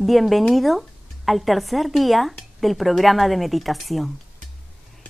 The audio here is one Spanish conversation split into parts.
Bienvenido al tercer día del programa de meditación.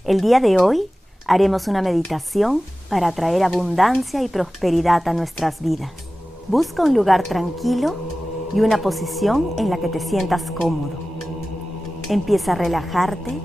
El día de hoy haremos una meditación para traer abundancia y prosperidad a nuestras vidas. Busca un lugar tranquilo y una posición en la que te sientas cómodo. Empieza a relajarte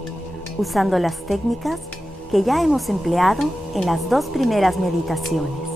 usando las técnicas que ya hemos empleado en las dos primeras meditaciones.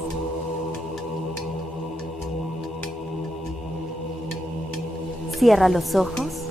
Cierra los ojos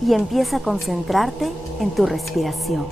y empieza a concentrarte en tu respiración.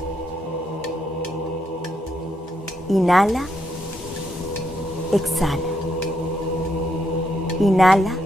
Inhala, exhala. Inhala,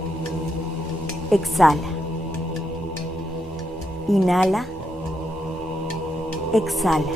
exhala. Inhala, exhala.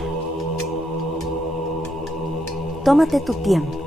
Tómate tu tiempo.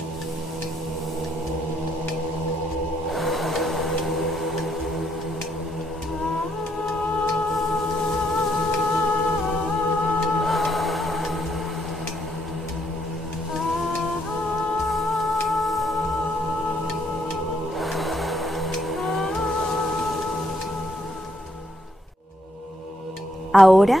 Ahora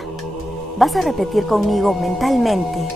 vas a repetir conmigo mentalmente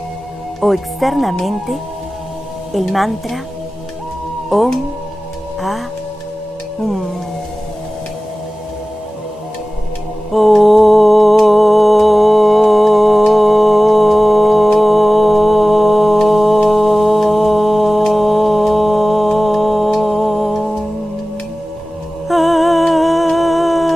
o externamente el mantra Om A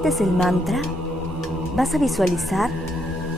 repites el mantra, vas a visualizar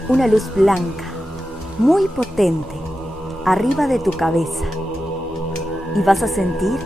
una luz blanca, muy potente, arriba de tu cabeza. Y vas a sentir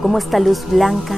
cómo esta luz blanca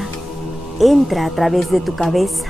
entra a través de tu cabeza,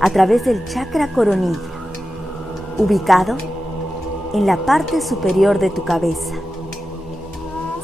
a través del chakra coronilla, ubicado en la parte superior de tu cabeza.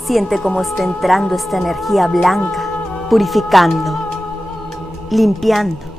Siente cómo está entrando esta energía blanca, purificando, limpiando,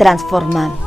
transformando.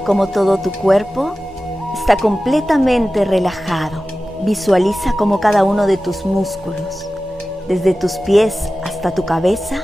Como todo tu cuerpo está completamente relajado. Visualiza como cada uno de tus músculos, desde tus pies hasta tu cabeza,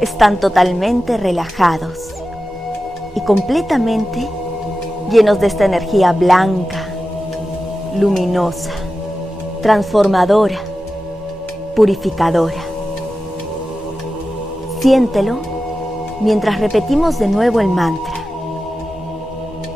están totalmente relajados y completamente llenos de esta energía blanca, luminosa, transformadora, purificadora. Siéntelo mientras repetimos de nuevo el mantra.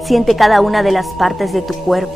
Siente cada una de las partes de tu cuerpo.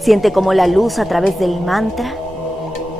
Siente como la luz a través del mantra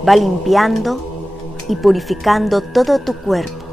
va limpiando y purificando todo tu cuerpo,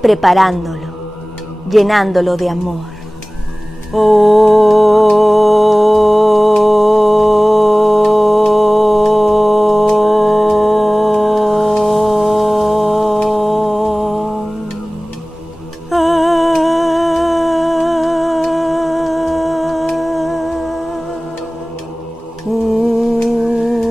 preparándolo, llenándolo de amor.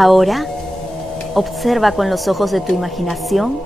Ahora, observa con los ojos de tu imaginación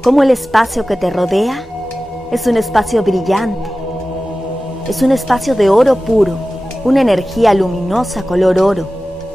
cómo el espacio que te rodea es un espacio brillante. Es un espacio de oro puro, una energía luminosa color oro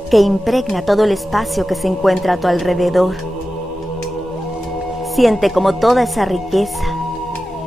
que impregna todo el espacio que se encuentra a tu alrededor. Siente como toda esa riqueza,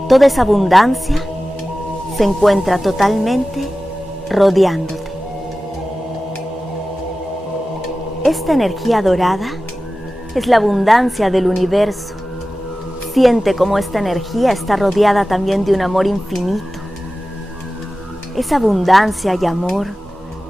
toda esa abundancia se encuentra totalmente rodeándote. Esta energía dorada es la abundancia del universo. Siente como esta energía está rodeada también de un amor infinito. Esa abundancia y amor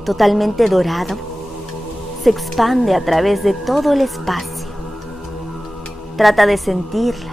totalmente dorado se expande a través de todo el espacio. Trata de sentirla.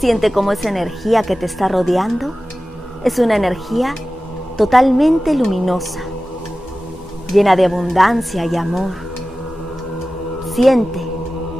Siente como esa energía que te está rodeando es una energía totalmente luminosa, llena de abundancia y amor. Siente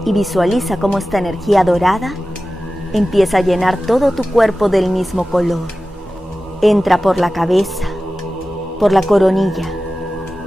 y visualiza cómo esta energía dorada empieza a llenar todo tu cuerpo del mismo color. Entra por la cabeza, por la coronilla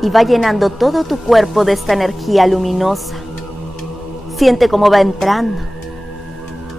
y va llenando todo tu cuerpo de esta energía luminosa. Siente cómo va entrando,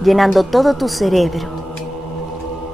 llenando todo tu cerebro.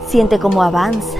Siente cómo avanza,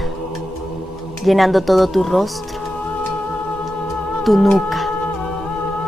llenando todo tu rostro, tu nuca,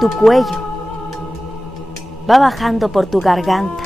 tu cuello. Va bajando por tu garganta,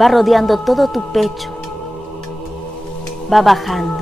va rodeando todo tu pecho, va bajando,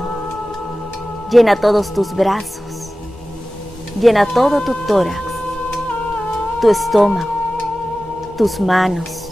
llena todos tus brazos, llena todo tu tórax, tu estómago, tus manos,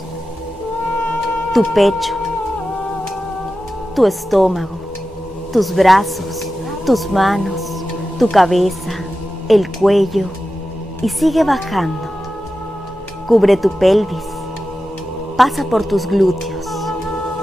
tu pecho, tu estómago, tus brazos, tus manos, tu cabeza, el cuello y sigue bajando. Cubre tu pelvis, pasa por tus glúteos,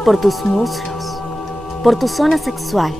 por tus muslos, por tu zona sexual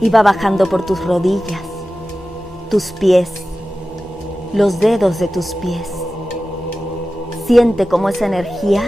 y va bajando por tus rodillas, tus pies, los dedos de tus pies. Siente cómo esa energía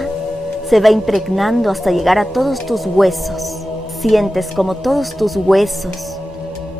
se va impregnando hasta llegar a todos tus huesos sientes como todos tus huesos,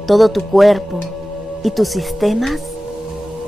todo tu cuerpo y tus sistemas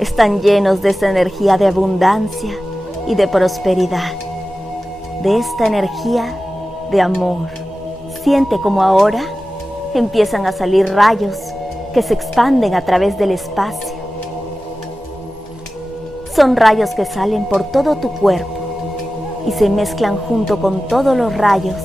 están llenos de esa energía de abundancia y de prosperidad, de esta energía de amor. Siente como ahora empiezan a salir rayos que se expanden a través del espacio. Son rayos que salen por todo tu cuerpo y se mezclan junto con todos los rayos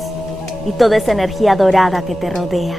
y toda esa energía dorada que te rodea.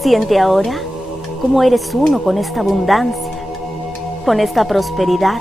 Siente ahora cómo eres uno con esta abundancia, con esta prosperidad.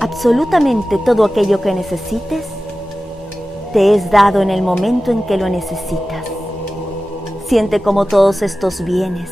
Absolutamente todo aquello que necesites te es dado en el momento en que lo necesitas. Siente como todos estos bienes,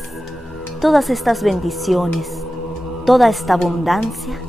todas estas bendiciones, toda esta abundancia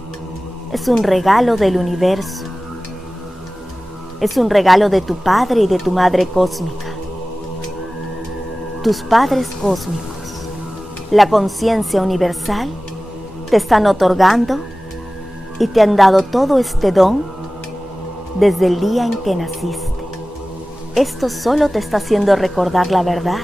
es un regalo del universo es un regalo de tu Padre y de tu Madre cósmica. Tus padres cósmicos, la conciencia universal, te están otorgando y te han dado todo este don desde el día en que naciste. Esto solo te está haciendo recordar la verdad,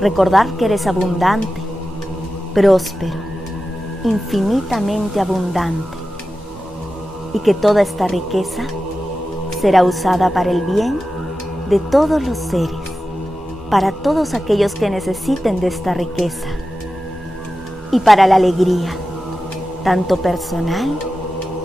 recordar que eres abundante, próspero, infinitamente abundante y que toda esta riqueza será usada para el bien de todos los seres, para todos aquellos que necesiten de esta riqueza y para la alegría, tanto personal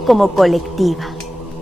como colectiva.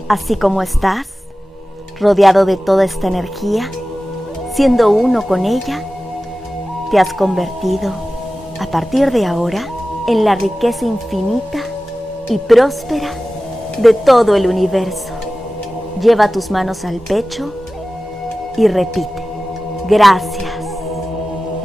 Así como estás, rodeado de toda esta energía, siendo uno con ella, te has convertido, a partir de ahora, en la riqueza infinita y próspera de todo el universo. Lleva tus manos al pecho y repite, gracias,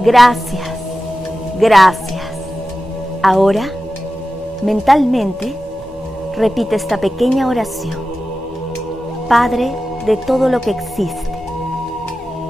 gracias, gracias. Ahora, mentalmente, repite esta pequeña oración. Padre de todo lo que existe,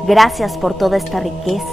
gracias por toda esta riqueza.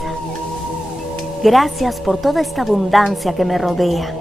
Gracias por toda esta abundancia que me rodea.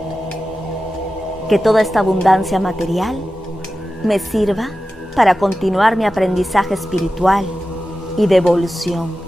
Que toda esta abundancia material me sirva para continuar mi aprendizaje espiritual y de evolución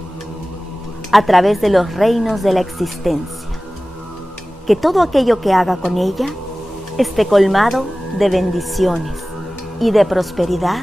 a través de los reinos de la existencia. que todo aquello que haga con ella esté colmado de bendiciones y de prosperidad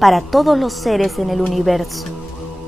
para todos los seres en el universo.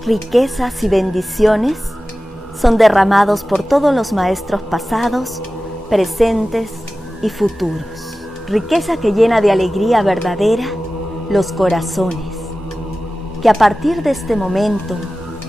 Riquezas y bendiciones son derramados por todos los maestros pasados, presentes y futuros. Riqueza que llena de alegría verdadera los corazones. Que a partir de este momento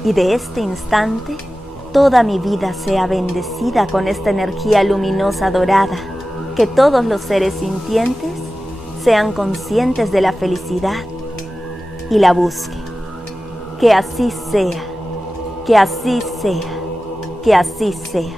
y de este instante, toda mi vida sea bendecida con esta energía luminosa dorada. Que todos los seres sintientes sean conscientes de la felicidad y la busquen. Que así sea, que así sea, que así sea.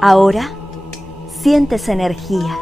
Ahora siente esa energía,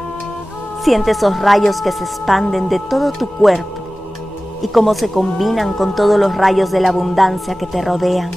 siente esos rayos que se expanden de todo tu cuerpo y cómo se combinan con todos los rayos de la abundancia que te rodean.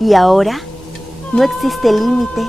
Y ahora no existe límite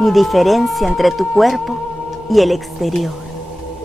ni diferencia entre tu cuerpo y el exterior.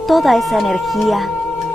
Toda esa energía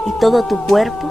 y todo tu cuerpo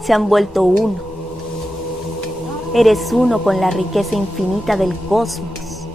se han vuelto uno. Eres uno con la riqueza infinita del cosmos.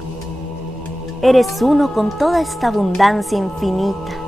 Eres uno con toda esta abundancia infinita.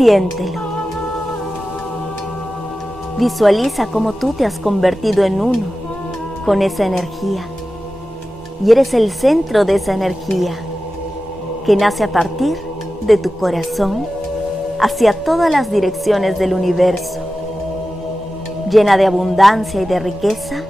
Siéntelo. Visualiza cómo tú te has convertido en uno con esa energía y eres el centro de esa energía que nace a partir de tu corazón hacia todas las direcciones del universo, llena de abundancia y de riqueza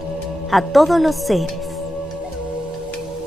a todos los seres.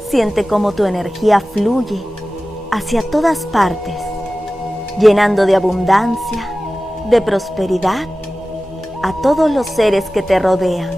Siente cómo tu energía fluye hacia todas partes, llenando de abundancia, de prosperidad a todos los seres que te rodean,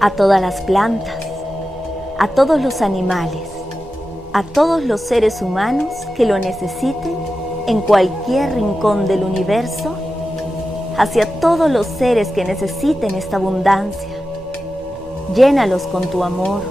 a todas las plantas, a todos los animales, a todos los seres humanos que lo necesiten en cualquier rincón del universo, hacia todos los seres que necesiten esta abundancia. Llénalos con tu amor,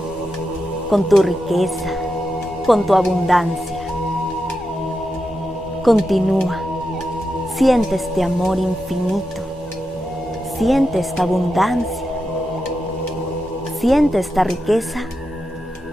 con tu riqueza, con tu abundancia. Continúa, siente este amor infinito, siente esta abundancia, siente esta riqueza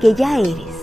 que ya eres,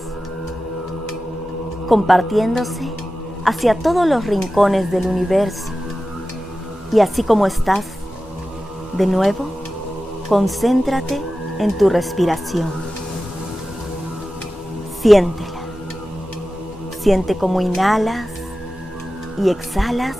compartiéndose hacia todos los rincones del universo. Y así como estás, de nuevo, concéntrate en tu respiración. Siéntela. Siente cómo inhalas y exhalas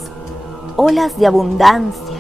olas de abundancia,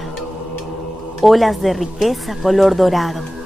olas de riqueza color dorado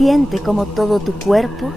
Siente como todo tu cuerpo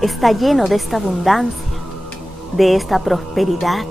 está lleno de esta abundancia, de esta prosperidad,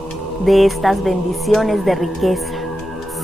de estas bendiciones de riqueza.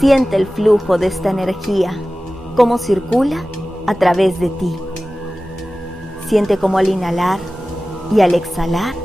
Siente el flujo de esta energía, cómo circula a través de ti. Siente como al inhalar y al exhalar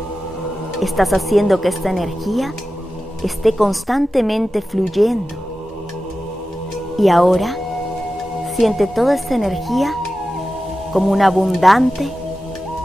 estás haciendo que esta energía esté constantemente fluyendo. Y ahora siente toda esta energía como una abundante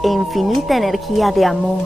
e infinita energía de amor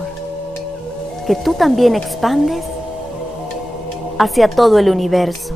que tú también expandes hacia todo el universo,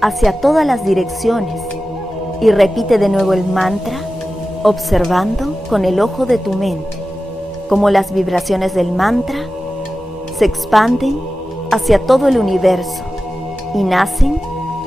hacia todas las direcciones y repite de nuevo el mantra observando con el ojo de tu mente cómo las vibraciones del mantra se expanden hacia todo el universo y nacen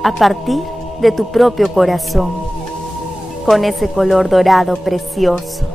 a partir de tu propio corazón con ese color dorado precioso.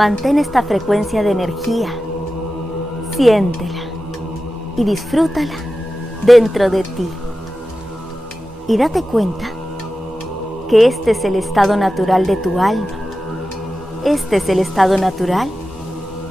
Mantén esta frecuencia de energía, siéntela y disfrútala dentro de ti. Y date cuenta que este es el estado natural de tu alma. Este es el estado natural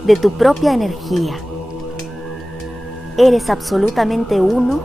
de tu propia energía. Eres absolutamente uno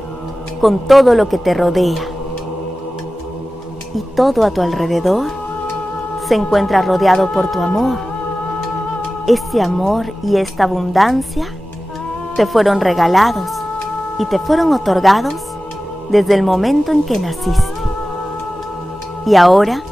con todo lo que te rodea. y todo a tu alrededor se encuentra rodeado por tu amor. Este amor y esta abundancia te fueron regalados y te fueron otorgados desde el momento en que naciste. Y ahora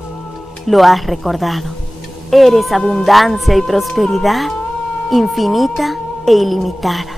lo has recordado. Eres abundancia y prosperidad infinita e ilimitada.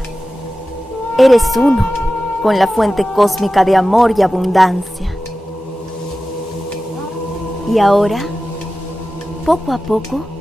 Eres uno con la fuente cósmica de amor y abundancia. Y ahora, poco a poco,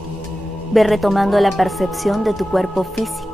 ve retomando la percepción de tu cuerpo físico.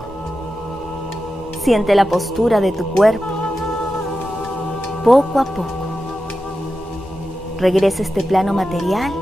Siente la postura de tu cuerpo. Poco a poco. Regresa este plano material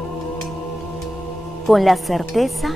con la certeza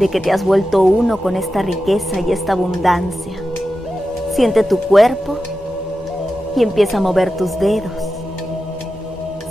de que te has vuelto uno con esta riqueza y esta abundancia. Siente tu cuerpo y empieza a mover tus dedos.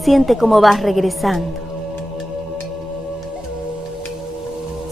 Siente cómo vas regresando.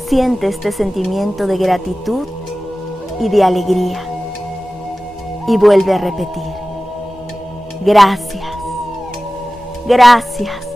Siente este sentimiento de gratitud y de alegría. Y vuelve a repetir. Gracias. Gracias.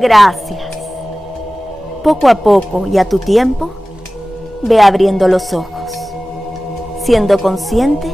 Gracias. Poco a poco y a tu tiempo, ve abriendo los ojos, siendo consciente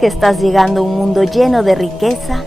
que estás llegando a un mundo lleno de riqueza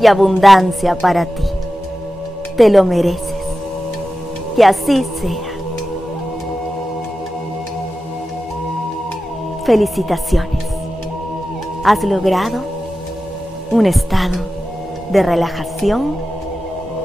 y abundancia para ti. Te lo mereces. Que así sea. Felicitaciones. Has logrado un estado de relajación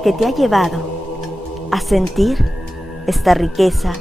que te ha llevado a sentir esta riqueza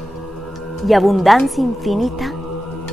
y abundancia infinita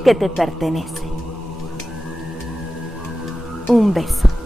que te pertenece. Un beso.